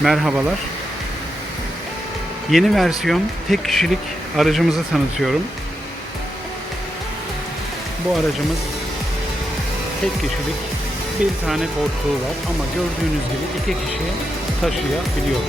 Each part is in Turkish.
Merhabalar. Yeni versiyon tek kişilik aracımızı tanıtıyorum. Bu aracımız tek kişilik bir tane koltuğu var ama gördüğünüz gibi iki kişi taşıyabiliyor.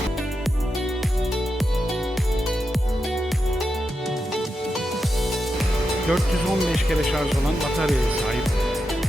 ...415 kere şarj olan bataryaya sahip.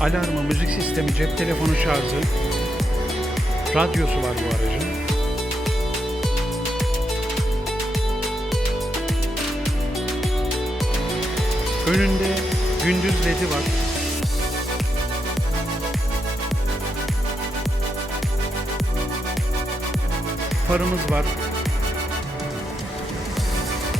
Alarmı, müzik sistemi, cep telefonu şarjı, radyosu var bu aracın. Önünde gündüz ledi var. Farımız var.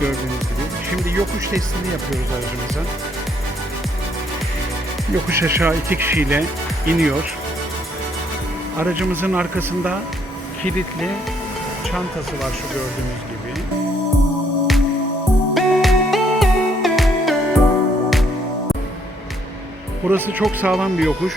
Gördüğünüz gibi. Şimdi yokuş testini yapıyoruz aracımıza. Yokuş aşağı iki kişiyle iniyor. Aracımızın arkasında kilitli çantası var şu gördüğünüz gibi. Burası çok sağlam bir yokuş.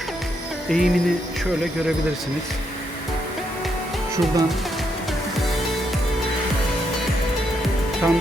Eğimini şöyle görebilirsiniz. Şuradan tam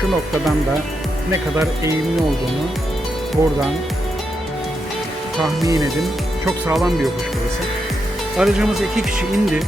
şu noktadan da ne kadar eğimli olduğunu buradan tahmin edin. Çok sağlam bir yokuş burası. Aracımız iki kişi indi.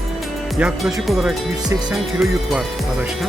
Yaklaşık olarak 180 kilo yük var araçta.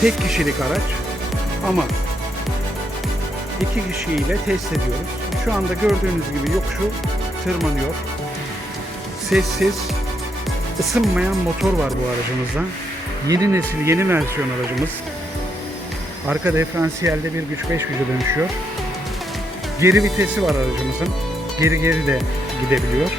Tek kişilik araç ama iki kişiyle test ediyoruz. Şu anda gördüğünüz gibi yokuşu tırmanıyor. Sessiz, ısınmayan motor var bu aracımızda. Yeni nesil, yeni versiyon aracımız. Arka diferansiyelde bir güç 5 gücü dönüşüyor. Geri vitesi var aracımızın. Geri geri de gidebiliyor.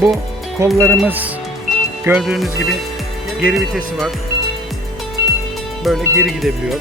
Bu kollarımız gördüğünüz gibi geri vitesi var. Böyle geri gidebiliyor.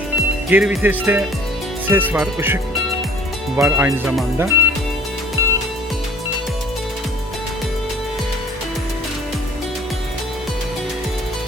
Geri viteste ses var, ışık var aynı zamanda.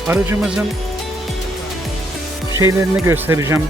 Aracımızın şeylerini göstereceğim.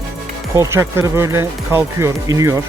Kolçakları böyle kalkıyor, iniyor.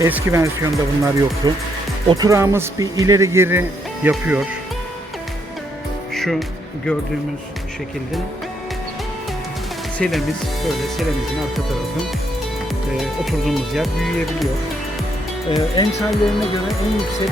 Eski versiyonda bunlar yoktu. Oturağımız bir ileri geri yapıyor. Şu gördüğümüz şekilde selemiz böyle selemizin arka tarafı e, oturduğumuz yer büyüyebiliyor. E, emsallerine göre en yüksek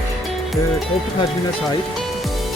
e, koltuk hacmine sahip.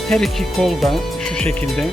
Her iki kol da şu şekilde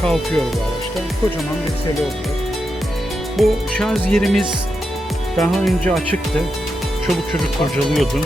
kalkıyor bu araçta. Kocaman bir sele oluyor. Bu şarj yerimiz daha önce açıktı. Çoluk çocuk kurcalıyordu.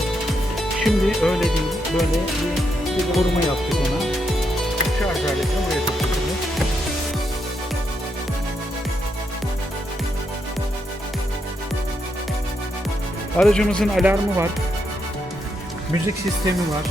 Şimdi öyle değil. Böyle bir, bir koruma yaptık ona. Şarj aletini buraya takıyoruz. Aracımızın alarmı var. Müzik sistemi var.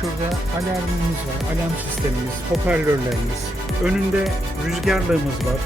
Şurada alarmımız var. Alarm sistemimiz, hoparlörlerimiz. Önünde rüzgarlığımız var.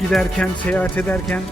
Giderken, seyahat ederken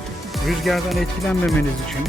rüzgardan etkilenmemeniz için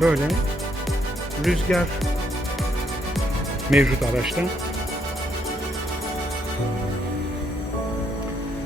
böyle rüzgar mevcut araçta.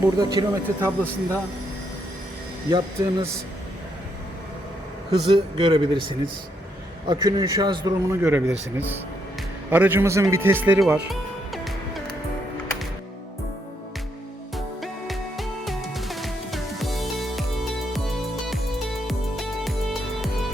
Burada kilometre tablasında yaptığınız hızı görebilirsiniz. Akünün şarj durumunu görebilirsiniz. Aracımızın vitesleri var.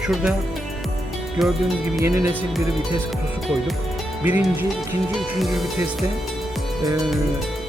Şurada gördüğünüz gibi yeni nesil bir vites kutusu koyduk. Birinci, ikinci, üçüncü viteste e,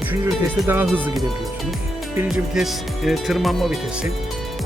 üçüncü viteste daha hızlı gidebiliyorsunuz. Birinci vites e, tırmanma vitesi.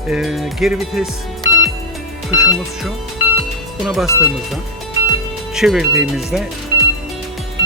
E, geri vites tuşumuz şu. Buna bastığımızda çevirdiğimizde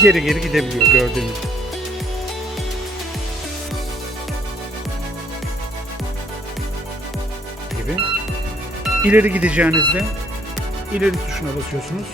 geri geri gidebiliyor gördüğünüz gibi. İleri gideceğinizde ileri tuşuna basıyorsunuz.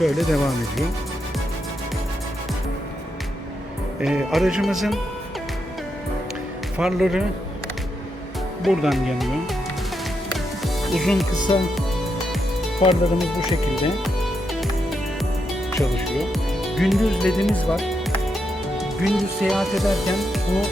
Böyle devam ediyor. Ee, aracımızın farları buradan yanıyor. Uzun kısa farlarımız bu şekilde çalışıyor. Gündüz ledimiz var. gündüz seyahat ederken bu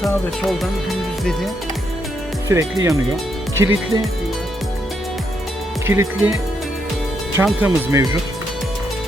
sağ ve soldan gündüz ledi sürekli yanıyor. Kilitli kilitli çantamız mevcut.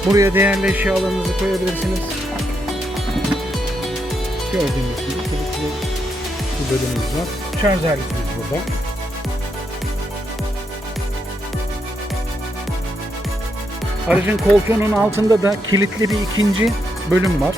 Buraya değerli eşyalarınızı koyabilirsiniz. Gördüğünüz gibi kilitli bir bölümümüz var. Şarj aletimiz burada. Aracın koltuğunun altında da kilitli bir ikinci bölüm var.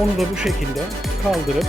Onu da bu şekilde kaldırıp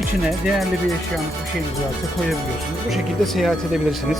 içine değerli bir eşyanız bir şeyiniz varsa koyabiliyorsunuz. Bu şekilde seyahat edebilirsiniz.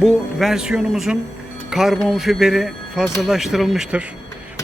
Bu versiyonumuzun karbon fiberi fazlalaştırılmıştır.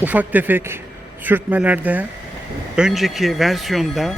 Ufak tefek sürtmelerde önceki versiyonda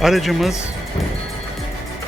aracımız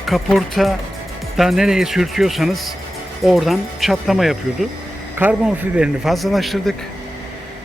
kaportada nereye sürtüyorsanız oradan çatlama yapıyordu. Karbon fiberini fazlalaştırdık.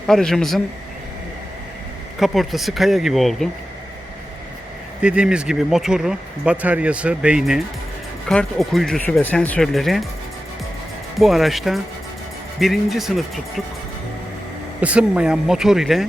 Aracımızın kaportası kaya gibi oldu. Dediğimiz gibi motoru, bataryası, beyni, kart okuyucusu ve sensörleri bu araçta birinci sınıf tuttuk. Isınmayan motor ile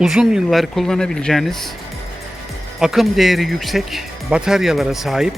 uzun yıllar kullanabileceğiniz akım değeri yüksek bataryalara sahip.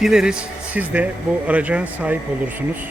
Dileriz siz de bu araca sahip olursunuz.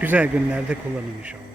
Güzel günlerde kullanın inşallah.